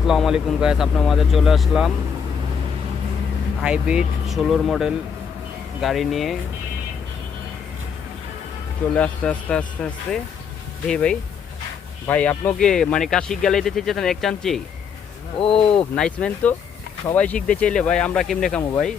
আসসালামু আলাইকুম গাইস আপনার মাঝে চলে আসলাম। হাইব্রিড ষোলোর মডেল গাড়ি নিয়ে। চলে আসতে, আস্তে আস্তে আস্তে। দে ভাই। ভাই আপনাকে মানে কাজ শিখ গেলে চেতেন এক চান্সি ও নাইস ম্যান তো। সবাই শিখতে চাইলে ভাই, আমরা কেমনে খামো ভাই?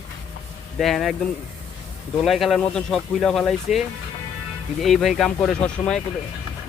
দেখেন একদম দোলাই খেলার মতন সব খুইলা ফেলাইছে। এই ভাই কাম করে সবসময়।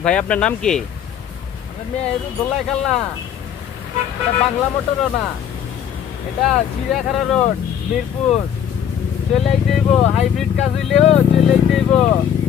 ভাই, আপনার নাম কি? দোলাই খাল। বাংলা মোটরও না। এটা চিড়িয়াখানা রোড মিরপুর। চলে যাইব হাইব্রিড কাজ হইলেও চলে যাইব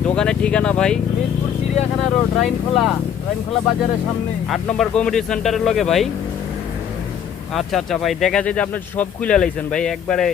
দোকানের ঠিকানা ভাই? মিরপুর চিড়িয়াখানা রোড রাইনখোলা রাইনখোলা বাজারের সামনে। আট নম্বর কমিটি সেন্টারের লগে ভাই। আচ্ছা আচ্ছা ভাই দেখা যায় যে আপনি সব খুলে লাইছেন ভাই একবারে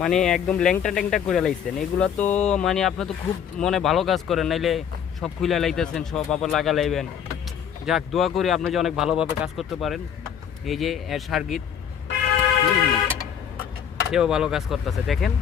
মানে একদম ল্যাংটা ট্যাংটা করে লাইছেন। এগুলো তো মানে আপনি তো খুব মনে ভালো কাজ করেন নাইলে সব খুলে লাইতেছেন সব আবার লাগা লাইবেন। যাক দোয়া করি আপনি যে অনেক ভালোভাবে কাজ করতে পারেন। এই যে এর হুম, সেও ভালো কাজ করতেছে দেখেন।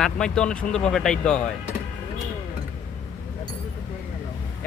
নাটমাই তো অনেক সুন্দরভাবে টাইট দেওয়া হয়।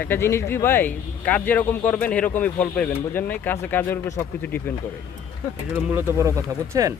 একটা জিনিস কি ভাই কাজ যেরকম করবেন এরকমই ফল পাইবেন বুঝেন নাই? কাজে কাজের উপর সব কিছু ডিপেন্ড করে। এগুলো মূলত বড় কথা বুঝছেন?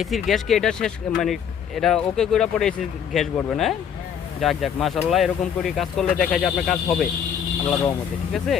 এসির গ্যাস কি এটা শেষ মানে এটা ওকে করে পরে এসির গ্যাস ভরবে না? যাক যাক মাশাল্লাহ এরকম করে কাজ করলে দেখা যায় আপনার কাজ হবে আল্লাহর রহমতে ঠিক আছে?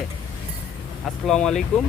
আসসালামু আলাইকুম।